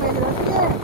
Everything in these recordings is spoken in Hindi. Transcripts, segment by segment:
なので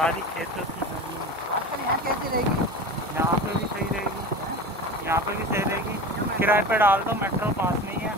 सारी क्षेत्र की ज़मीन यहाँ कैसी रहेगी? यहाँ पर भी सही रहेगी। यहाँ पर भी सही रहेगी। किराए पर डाल दो मेट्रो पास में ही है।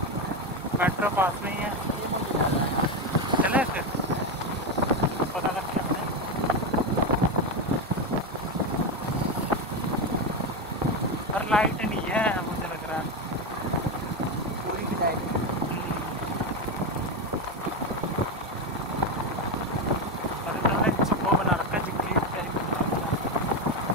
मेट्रो पास में ही है। चले फिर। पता लग गया और लाइट नहीं